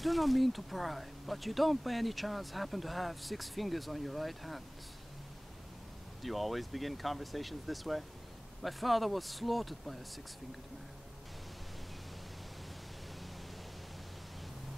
do not mean to pry, but you don't by any chance happen to have six fingers on your right hand. Do you always begin conversations this way? My father was slaughtered by a six-fingered man.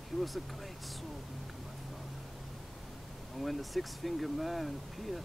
He was a great swordmaker, my father. And when the six-fingered man appeared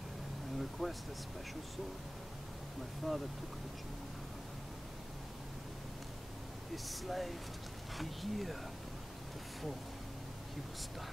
and requested a special sword, my father took the job. He slaved a year before he was done.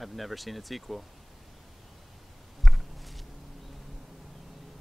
I've never seen its equal. The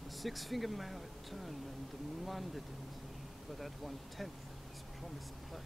six-fingered man returned and demanded it for that one-tenth of his promised price.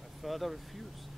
My father refused.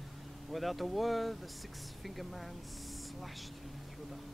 Without a word, the six-fingered man slashed him through the heart.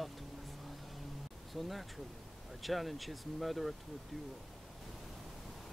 I loved my father. So naturally, I challenged his murderer to a duel.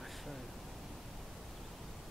I failed.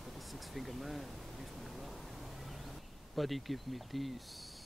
But the six-fingered man gave me love. But he gave me this.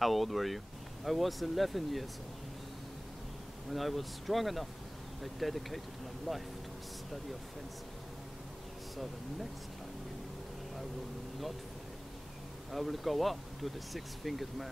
How old were you? I was 11 years old. When I was strong enough, I dedicated my life to a study of fencing. So the next time we meet, I will not fail. I will go up to the six-fingered man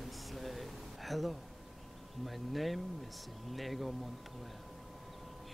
and say, Hello, my name is Inigo Montoya.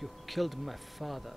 You killed my father.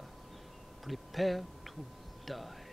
Prepare to die.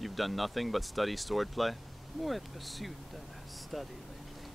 You've done nothing but study swordplay? More a pursuit than a study lately.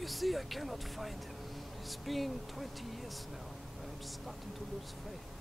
You see, I cannot find him. It's been 20 years now. And I'm starting to lose faith.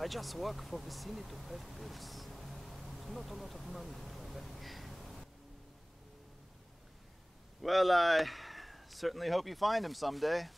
I just work for Vizzini to pay the bills. Not a lot of money to avenge. Well, I certainly hope you find him someday.